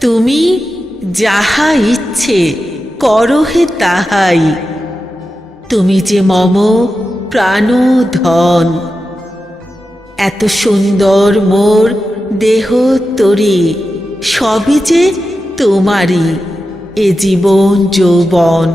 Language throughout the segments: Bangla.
তুমি যাহা ইচ্ছে করহে তাহাই। তুমি যে মম প্রাণধন এত সুন্দর মোর দেহ তরি, সবই যে তোমারই এ জীবন যৌবন।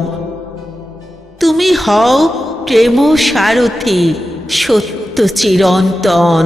তুমি হও প্রেম সারথি, সত্য চিরন্তন।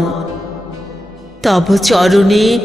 তব চরণে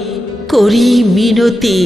করি মিনতি,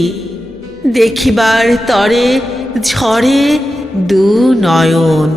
দেখিবার তরে ঝরে দু নয়ন।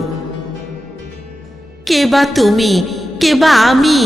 কেবা তুমি, কেবা আমি,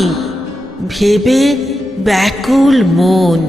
ভেবে ব্যাকুল মন।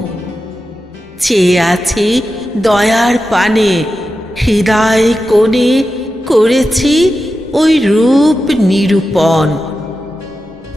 চেয়ে আছি দয়ার পানে, হৃদয় কোণে করেছি ওই রূপ নিরূপণ।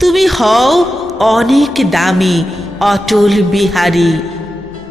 তুমি হও অনেক দামি, অটল বিহারী।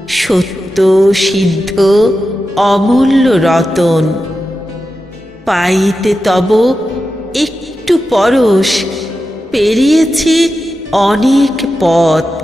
সত্য, সিদ্ধ, অমূল্য রতন। পাইতে তব একটু পরশ, পেরিয়েছি অনেক পথ।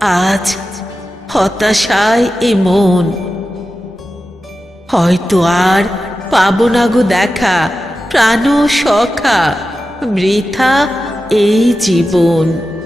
আজ হতাশায় এ মন। হয়তো আর পাবো না গো দেখা, প্রাণ সখা, বৃথা এই জীবন।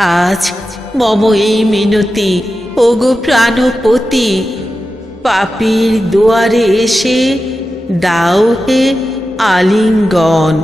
আজ মম এই মিনতি, ওগো প্রাণপতি। পাপির দুয়ারে এসে দাও হে আলিঙ্গন।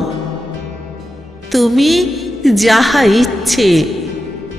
তুমি যাহা ইচ্ছে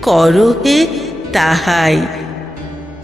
করো হে তাহাই।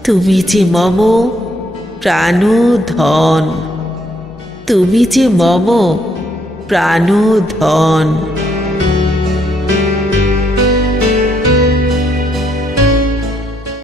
তুমি যে মম প্রাণধন। তুমি যে মম প্রাণধন।